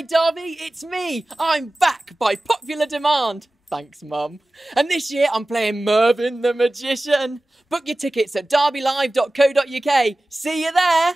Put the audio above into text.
Hi, Derby, it's me. I'm back by popular demand. Thanks, Mum. And this year I'm playing Mervin the Magician. Book your tickets at derbylive.co.uk. See you there.